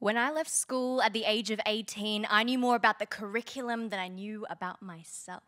When I left school at the age of 18, I knew more about the curriculum than I knew about myself.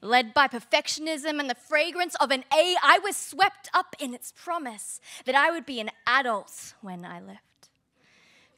Led by perfectionism and the fragrance of an A, I was swept up in its promise that I would be an adult when I left.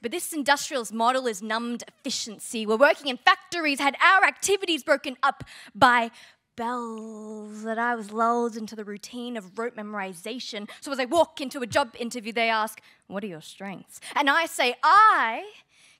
But this industrialist model is numbed efficiency. We're working in factories, had our activities broken up by bells that I was lulled into the routine of rote memorization. So as I walk into a job interview, they ask, What are your strengths? And I say, I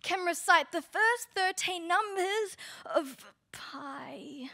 can recite the first 13 numbers of pi.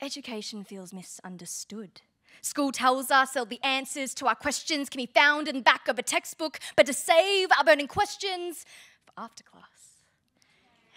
Education feels misunderstood. School tells us that the answers to our questions can be found in the back of a textbook, but to save our burning questions for after class.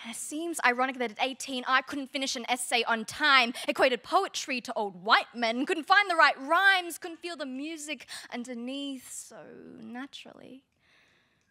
It seems ironic that at 18 I couldn't finish an essay on time, equated poetry to old white men, couldn't find the right rhymes, couldn't feel the music underneath, so naturally,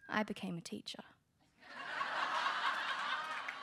I became a teacher.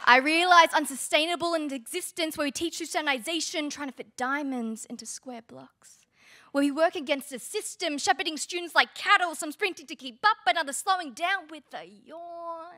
I realized unsustainable in existence where we teach through standardization, trying to fit diamonds into square blocks. Where we work against a system, shepherding students like cattle, some sprinting to keep up, but others slowing down with a yawn.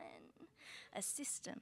A system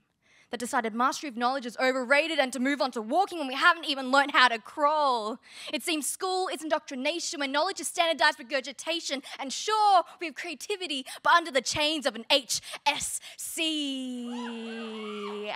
that decided mastery of knowledge is overrated and to move on to walking when we haven't even learned how to crawl. It seems school is indoctrination when knowledge is standardized regurgitation. And sure, we have creativity, but under the chains of an HSC.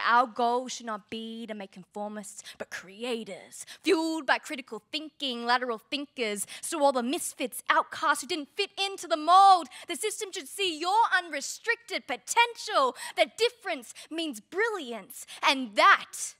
Our goal should not be to make conformists, but creators, fueled by critical thinking, lateral thinkers. So all the misfits, outcasts who didn't fit into the mold, the system should see your unrestricted potential. That difference means brilliance and that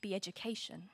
be education.